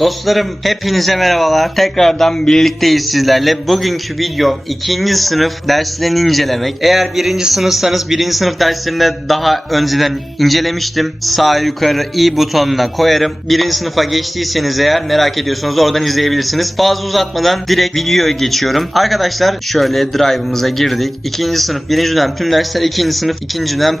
Dostlarım hepinize merhabalar. Tekrardan birlikteyiz sizlerle. Bugünkü video ikinci sınıf derslerini incelemek. Eğer birinci sınıfsanız birinci sınıf derslerinde daha önceden incelemiştim. Sağ yukarı i butonuna koyarım. Birinci sınıfa geçtiyseniz eğer merak ediyorsanız oradan izleyebilirsiniz. Fazla uzatmadan direkt videoya geçiyorum. Arkadaşlar şöyle drive'ımıza girdik. İkinci sınıf birinci dönem tüm dersler, ikinci sınıf ikinci dönem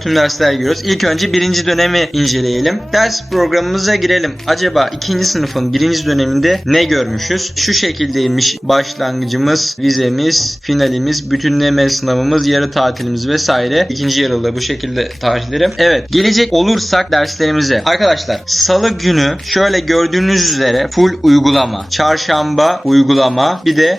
tüm dersler görüyoruz. İlk önce birinci dönemi inceleyelim. Ders programımıza girelim. Acaba ikinci sınıfın birinci döneminde ne görmüşüz? Şu şekildeymiş başlangıcımız, vizemiz, finalimiz, bütünleme sınavımız, yarı tatilimiz vesaire. İkinci yarıda bu şekilde tarihlerim. Evet gelecek olursak derslerimize. Arkadaşlar salı günü şöyle gördüğünüz üzere full uygulama. Çarşamba uygulama bir de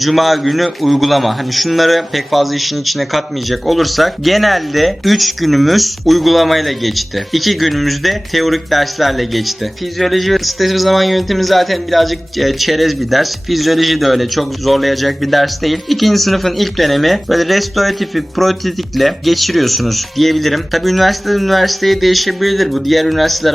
cuma günü uygulama. Hani şunları pek fazla işin içine katmayacak olursak genelde 3 günümüz uygulamayla geçti. 2 günümüzde teorik derslerle geçti. Fizyoloji ve stratejik zaman yönetimi zaten birazcık e, çerez bir ders. Fizyoloji de öyle çok zorlayacak bir ders değil. İkinci sınıfın ilk dönemi böyle restoratif bir protetikle geçiriyorsunuz diyebilirim. Tabi üniversite üniversiteye değişebilir bu. Diğer üniversiteler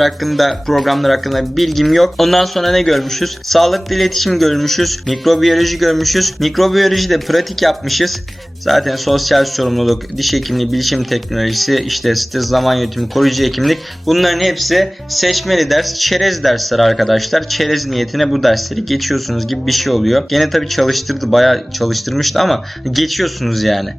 hakkında programlar hakkında bilgim yok. Ondan sonra ne görmüşüz? Sağlıklı iletişim görmüşüz. Mikrobiyoloji görmüşüz. Mikrobiyolojide pratik yapmışız. Zaten sosyal sorumluluk, diş hekimliği, bilişim teknolojisi, işte stres zaman yönetimi, koruyucu hekimlik bunların hepsi seçmeli ders, çerez dersler arkadaşlar. Çerez niyetine bu dersleri geçiyorsunuz gibi bir şey oluyor. Gene tabi çalıştırdı, bayağı çalıştırmıştı ama geçiyorsunuz yani.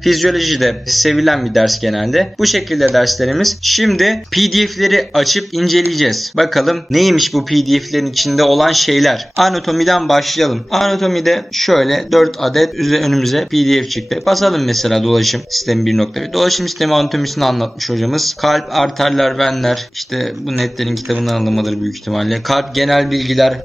Fizyoloji de sevilen bir ders genelde. Bu şekilde derslerimiz. Şimdi PDF'leri açıp inceleyeceğiz. Bakalım neymiş bu PDF'lerin içinde olan şeyler. Anatomiden başlayalım. Anatomide şöyle 4 adet üze önümüze PDF çıktı. Basalım mesela dolaşım sistemi 1.1. Dolaşım sistemi anatomisini anlatmış hocamız. Kalp, arterler, venler. işte bu netlerin kitabından alınmadır büyük ihtimalle. Kalp genel bilgiler,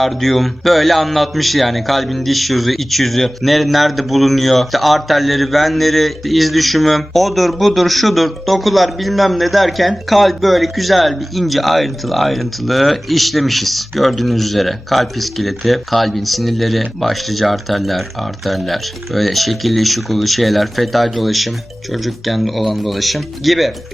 perikardiyum. Böyle anlatmış yani. Kalbin diş yüzü, iç yüzü. Nerede, nerede bulunuyor. İşte arterleri, venleri, iz düşümü. Odur, budur, şudur. Dokular bilmem ne derken kalp böyle güzel bir ince ayrıntılı ayrıntılı işlemişiz. Gördüğünüz üzere. Kalp iskeleti, kalbin sinirleri, başlıca arterler, arterler. Böyle şekilli şukullu şeyler. Fetal dolaşım, çocukken olan dolaşım gibi.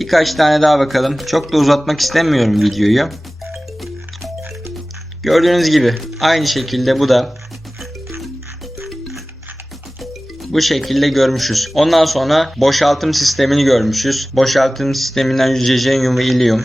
Birkaç tane daha bakalım. Çok da uzatmak istemiyorum videoyu. Gördüğünüz gibi aynı şekilde bu da bu şekilde görmüşüz. Ondan sonra boşaltım sistemini görmüşüz. Boşaltım sisteminden jejenyum ve ilium.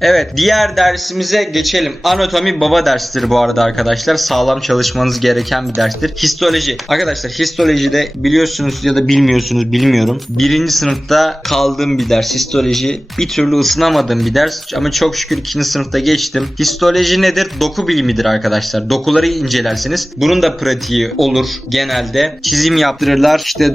Evet diğer dersimize geçelim. Anatomi baba dersidir bu arada arkadaşlar. Sağlam çalışmanız gereken bir derstir. Histoloji. Arkadaşlar histolojide biliyorsunuz ya da bilmiyorsunuz bilmiyorum. Birinci sınıfta kaldığım bir ders. Histoloji bir türlü ısınamadığım bir ders. Ama çok şükür ikinci sınıfta geçtim. Histoloji nedir? Doku bilimidir arkadaşlar. Dokuları incelersiniz. Bunun da pratiği olur genelde. Çizim yaptırırlar. İşte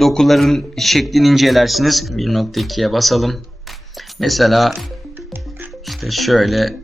dokuların şeklini incelersiniz. 1.2'ye basalım. Mesela işte şöyle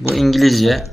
bu İngilizce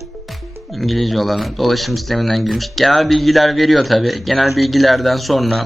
İngilizce olanı dolaşım sisteminden girmiş. Genel bilgiler veriyor tabi. Genel bilgilerden sonra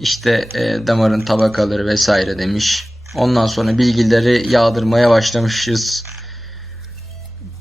işte e, damarın tabakaları vesaire demiş. Ondan sonra bilgileri yağdırmaya başlamışız.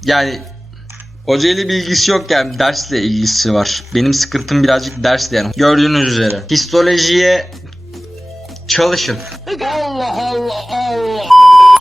Yani Hoca ile bilgisi yok yani dersle ilgisi var. Benim sıkıntım birazcık dersle yani. Gördüğünüz üzere. Histolojiye çalışın.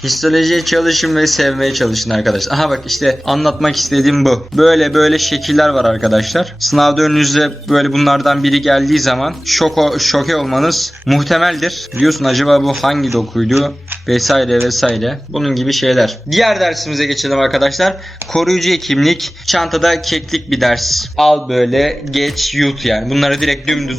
Histolojiye çalışın ve sevmeye çalışın arkadaşlar. Aha bak işte anlatmak istediğim bu. Böyle böyle şekiller var arkadaşlar. Sınavda önünüze böyle bunlardan biri geldiği zaman şoko, şoke olmanız muhtemeldir. Diyorsun acaba bu hangi dokuydu? Vesaire vesaire. Bunun gibi şeyler. Diğer dersimize geçelim arkadaşlar. Koruyucu hekimlik. Çantada keklik bir ders. Al böyle geç yut yani. Bunları direkt dümdüz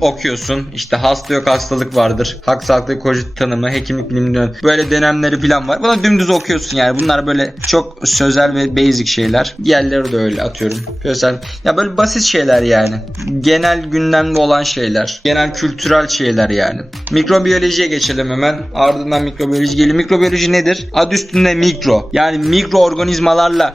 okuyorsun. İşte hasta yok hastalık vardır. Hak sağlıklı koca tanımı, hekimlik bilimi böyle dönemleri falan var. Bunu dümdüz okuyorsun yani. Bunlar böyle çok sözel ve basic şeyler. Diğerleri de öyle atıyorum. Sözel. Ya böyle basit şeyler yani. Genel gündemde olan şeyler. Genel kültürel şeyler yani. Mikrobiyolojiye geçelim hemen. Ardından mikrobiyoloji geliyor. Mikrobiyoloji nedir? Adı üstünde mikro. Yani mikroorganizmalarla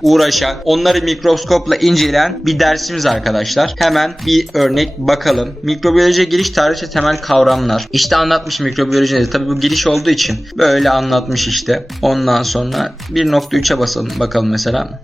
uğraşan, onları mikroskopla inceleyen bir dersimiz arkadaşlar. Hemen bir örnek bakalım. Mikrobiyolojiye giriş tarihçe temel kavramlar. İşte anlatmış mikrobiyoloji nedir. Tabii bu giriş olduğu için böyle anlatmış işte. Ondan sonra 1.3'e basalım bakalım mesela.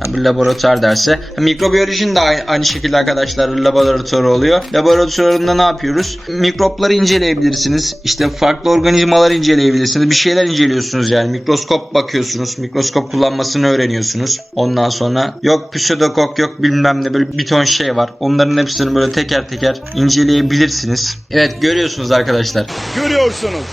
Yani bir laboratuvar dersi. Mikrobiyolojinin de aynı, şekilde arkadaşlar laboratuvarı oluyor. Laboratuvarında ne yapıyoruz? Mikropları inceleyebilirsiniz. İşte farklı organizmaları inceleyebilirsiniz. Bir şeyler inceliyorsunuz yani. Mikroskop bakıyorsunuz. Mikroskop kullanmasını öğreniyorsunuz. Ondan sonra yok pseudokok yok bilmem ne böyle bir ton şey var. Onların hepsini böyle teker teker inceleyebilirsiniz. Evet görüyorsunuz arkadaşlar. Görüyorsunuz.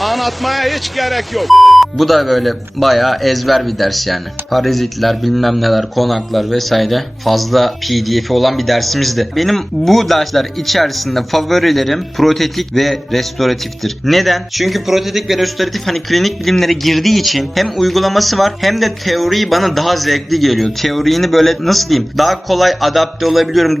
Anlatmaya hiç gerek yok. Bu da böyle bayağı ezber bir ders yani. Parazitler, bilmem neler, konaklar vesaire fazla pdf olan bir dersimizdi. Benim bu dersler içerisinde favorilerim protetik ve restoratiftir. Neden? Çünkü protetik ve restoratif hani klinik bilimlere girdiği için hem uygulaması var hem de teoriyi bana daha zevkli geliyor. Teorini böyle nasıl diyeyim daha kolay adapte olabiliyorum,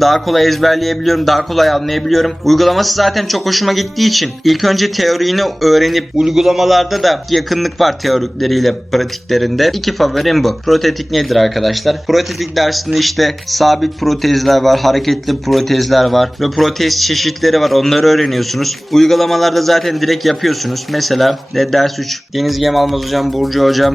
daha kolay ezberleyebiliyorum, daha kolay anlayabiliyorum. Uygulaması zaten çok hoşuma gittiği için ilk önce teorini öğrenip uygulamalarda da yakınlık var teorikleriyle pratiklerinde. İki favorim bu. Protetik nedir arkadaşlar? Protetik dersinde işte sabit protezler var, hareketli protezler var ve protez çeşitleri var. Onları öğreniyorsunuz. Uygulamalarda zaten direkt yapıyorsunuz. Mesela de ders 3. Deniz Gem Almaz hocam, Burcu hocam,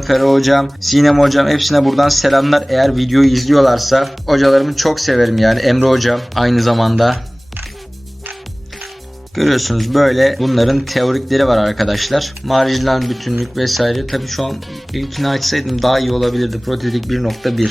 Fero hocam, Sinem hocam hepsine buradan selamlar. Eğer videoyu izliyorlarsa hocalarımı çok severim yani. Emre hocam aynı zamanda Görüyorsunuz böyle bunların teorikleri var arkadaşlar. Marjinal bütünlük vesaire. Tabi şu an ilkini açsaydım daha iyi olabilirdi. Protetik 1.1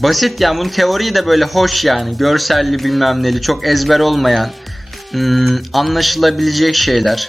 Basit yani bunun teoriyi de böyle hoş yani. Görselli bilmem neli çok ezber olmayan hmm, anlaşılabilecek şeyler.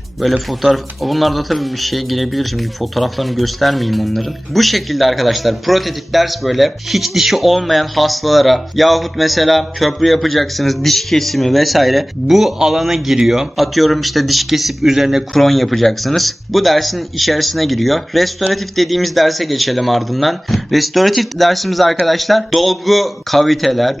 Böyle fotoğraf bunlarda tabii bir şey girebilir şimdi fotoğraflarını göstermeyeyim onların. Bu şekilde arkadaşlar protetik ders böyle hiç dişi olmayan hastalara yahut mesela köprü yapacaksınız diş kesimi vesaire bu alana giriyor. Atıyorum işte diş kesip üzerine kron yapacaksınız. Bu dersin içerisine giriyor. Restoratif dediğimiz derse geçelim ardından. Restoratif dersimiz arkadaşlar dolgu kaviteler,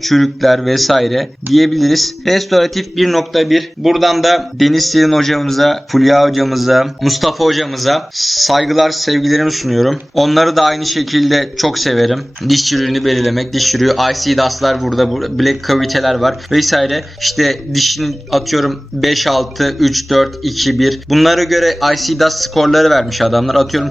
çürükler vesaire diyebiliriz. Restoratif 1.1 buradan da Deniz Selin hocamıza, Fulya hocamıza, Mustafa hocamıza saygılar, sevgilerimi sunuyorum. Onları da aynı şekilde çok severim. Diş çürüğünü belirlemek, diş çürüğü, IC daslar burada, black kaviteler var vesaire. İşte dişin atıyorum 5 6 3 4 2 1. Bunlara göre IC das skorları vermiş adamlar. Atıyorum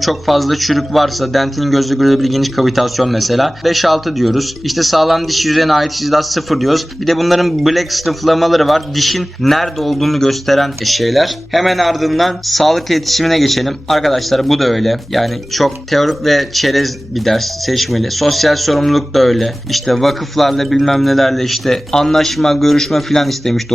çok fazla çürük varsa dentinin gözle görülebilir geniş kavitasyon mesela 5 6 diyoruz. İşte sağlam diş yüzeyine ait IC das 0 diyoruz. Bir de bunların black sınıflamaları var. Dişin nerede olduğunu gösteren şeyler. Hemen ardından sağlık iletişimine geçelim. Arkadaşlar bu da öyle. Yani çok teorik ve çerez bir ders seçmeli. Sosyal sorumluluk da öyle. İşte vakıflarla bilmem nelerle işte anlaşma, görüşme filan istemişti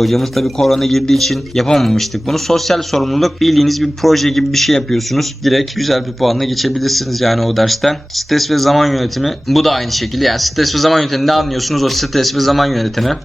hocamız. Tabi korona girdiği için yapamamıştık. Bunu sosyal sorumluluk bildiğiniz bir proje gibi bir şey yapıyorsunuz. Direkt güzel bir puanla geçebilirsiniz yani o dersten. Stres ve zaman yönetimi. Bu da aynı şekilde. Yani stres ve zaman yönetimi ne anlıyorsunuz? O stres ve zaman yönetimi.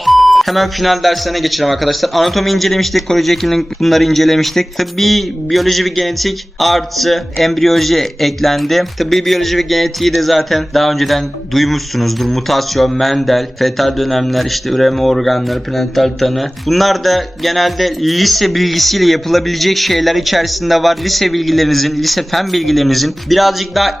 Hemen final derslerine geçelim arkadaşlar. Anatomi incelemiştik. Koruyucu hekimlik bunları incelemiştik. Tıbbi, biyoloji ve genetik artı embriyoloji eklendi. Tıbbi biyoloji ve genetiği de zaten daha önceden duymuşsunuzdur. Mutasyon, Mendel, fetal dönemler, işte üreme organları, prenatal tanı. Bunlar da genelde lise bilgisiyle yapılabilecek şeyler içerisinde var. Lise bilgilerinizin, lise fen bilgilerinizin birazcık daha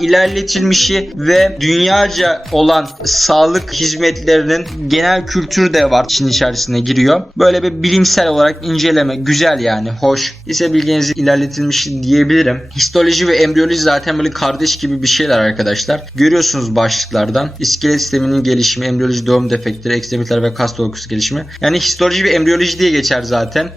ilerletilmişi ve dünyaca olan sağlık hizmetlerinin genel kültürü de var. Çin içerisine giriyor. Böyle bir bilimsel olarak inceleme güzel yani hoş. Lise bilginizi ilerletilmiş diyebilirim. Histoloji ve embriyoloji zaten böyle kardeş gibi bir şeyler arkadaşlar. Görüyorsunuz başlıklardan. İskelet sisteminin gelişimi, embriyoloji doğum defektleri, ekstremitler ve kas dolgusu gelişimi. Yani histoloji ve embriyoloji diye geçer zaten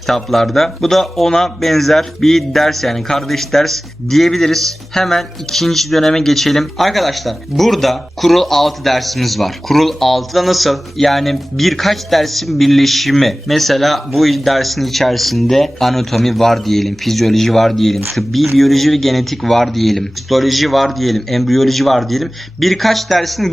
kitaplarda. Bu da ona benzer bir ders yani kardeş ders diyebiliriz. Hemen ikinci döneme geçelim. Arkadaşlar burada kurul 6 dersimiz var. Kurul 6'da nasıl? Yani birkaç dersin birleşimi. Mesela bu dersin içerisinde anatomi var diyelim, fizyoloji var diyelim, tıbbi biyoloji ve genetik var diyelim, histoloji var diyelim, embriyoloji var diyelim. Birkaç dersin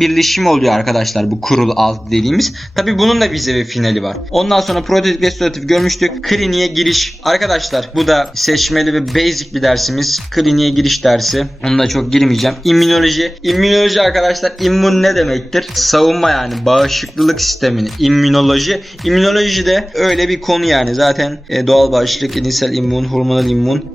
birleşimi oluyor arkadaşlar bu kurul 6 dediğimiz. Tabi bunun da vize ve finali var. Ondan sonra prototik restoratif görmüştük. Kliniğe giriş. Arkadaşlar bu da seçmeli ve basic bir dersimiz. Kliniğe giriş dersi. Onunla çok girmeyeceğim. İmmünoloji. İmmünoloji arkadaşlar immün ne demektir? Savunma yani bağışıklılık sistemini. İmmünoloji İmmünolojide öyle bir konu yani. Zaten e, doğal bağışıklık, edinsel immün, hormonal immün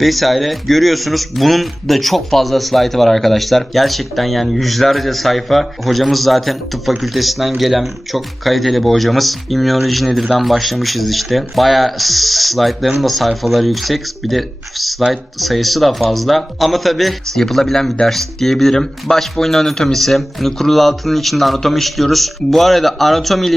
vesaire görüyorsunuz. Bunun da çok fazla slaytı var arkadaşlar. Gerçekten yani yüzlerce sayfa. Hocamız zaten tıp fakültesinden gelen çok kaliteli bir hocamız. İmmünoloji nedirden başlamışız işte. Baya slaytların da sayfaları yüksek. Bir de slayt sayısı da fazla. Ama tabi yapılabilen bir ders diyebilirim. Baş boyun anatomisi. Hani kurulu altının içinde anatomi işliyoruz. Bu arada anatomi ile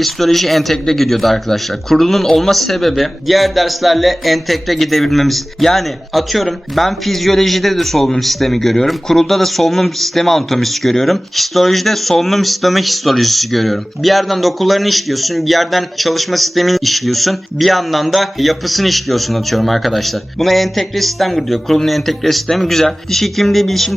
histoloji entegre gidiyordu arkadaşlar. Kurulun olma sebebi diğer derslerle entegre gidebilmemiz. Yani atıyorum ben fizyolojide de solunum sistemi görüyorum. Kurulda da solunum sistemi anatomisi görüyorum. Histolojide solunum sistemi histolojisi görüyorum. Bir yerden dokularını işliyorsun. Bir yerden çalışma sistemini işliyorsun. Bir yandan da yapısını işliyorsun atıyorum arkadaşlar. Buna entegre sistem diyor. Kurulun entegre sistemi güzel. Diş hekimliği bilişim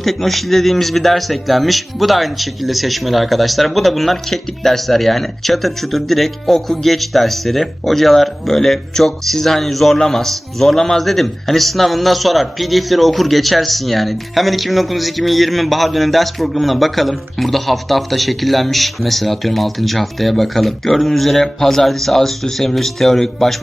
teknolojisi dediğimiz bir ders eklenmiş. Bu da aynı şekilde seçmeli arkadaşlar. Bu da bunlar keklik dersler yani. Çatır çutur direkt oku geç dersleri. Hocalar böyle çok sizi hani zorlamaz. Zorlamaz dedim. Hani sınavında sorar. PDF'leri okur geçersin yani. Hemen 2019-2020 bahar dönemi ders programına bakalım. Burada hafta hafta şekillenmiş. Mesela atıyorum 6. haftaya bakalım. Gördüğünüz üzere pazartesi asistüs embriyosi teorik, baş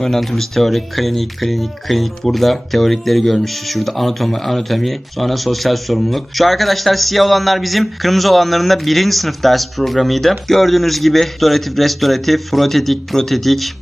anatomisi teorik, klinik, klinik, klinik burada teorikleri görmüşüz. Şurada anatomi, anatomi, sonra sosyal sorumluluk. Şu arkadaşlar siyah olanlar bizim, kırmızı olanların da birinci sınıf ders programıydı. Gördüğünüz gibi restoratif, restoratif, protetik, protetik,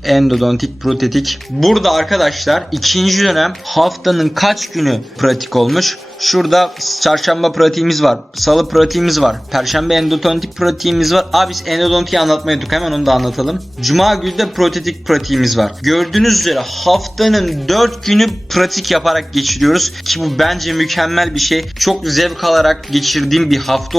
endodontik, protetik. Burada arkadaşlar ikinci dönem haftanın kaç günü pratik olmuş? Şurada çarşamba pratiğimiz var. Salı pratiğimiz var. Perşembe endodontik pratiğimiz var. Abi biz endodontiyi anlatmayı unuttuk. Hemen onu da anlatalım. Cuma günü de protetik pratiğimiz var. Gördüğünüz üzere haftanın 4 günü pratik yaparak geçiriyoruz. Ki bu bence mükemmel bir şey. Çok zevk alarak geçirdiğim bir hafta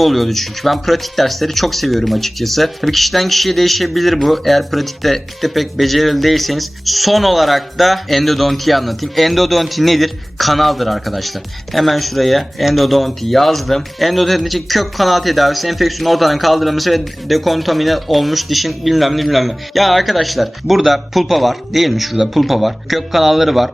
oluyordu çünkü. Ben pratik dersleri çok seviyorum açıkçası. Tabii kişiden kişiye değişebilir bu. Eğer pratikte de pek becerili değilseniz. Son olarak da endodontiyi anlatayım. Endodonti nedir? Kanaldır arkadaşlar. Hemen şuraya endodonti yazdım. Endodonti için kök kanal tedavisi, enfeksiyon ortadan kaldırılması ve dekontamine olmuş dişin bilmem ne bilmem ne. Ya arkadaşlar burada pulpa var değil mi? Şurada pulpa var. Kök kanalları var.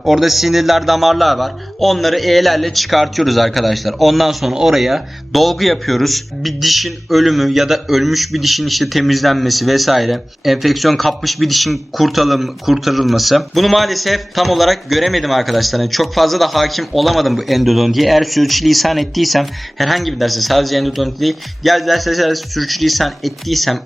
Orada sinirler, damarlar var. Onları eğlerle çıkartıyoruz arkadaşlar. Ondan sonra oraya dolgu yapıyoruz. Bir dişin ölümü ya da ölmüş bir dişin işte temizlenmesi vesaire. Enfeksiyon kapmış bir dişin kurtarılm kurtarılması. Bunu maalesef tam olarak göremedim arkadaşlar. Yani çok fazla da hakim olamadım bu endodontiye. Eğer sürçülisan ettiysem herhangi bir derste sadece endodonti değil diğer derslerde sürçülisan ettiysem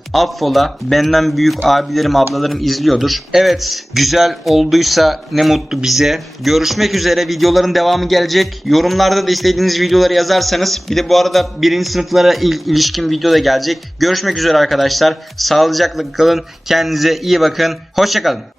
affola benden büyük abilerim ablalarım izliyordur. Evet güzel olduysa ne mutlu bize. Görüşmek üzere videoların devamı gelecek. Yorumlarda da istediğiniz videoları yazarsanız bir de bu arada birinci sınıflara il- ilişkin video da gelecek. Görüşmek üzere arkadaşlar. Sağlıcakla kalın. Kendinize iyi bakın. Hoşçakalın.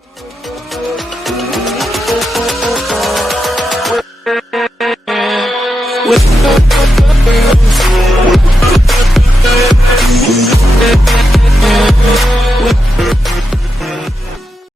Yeah.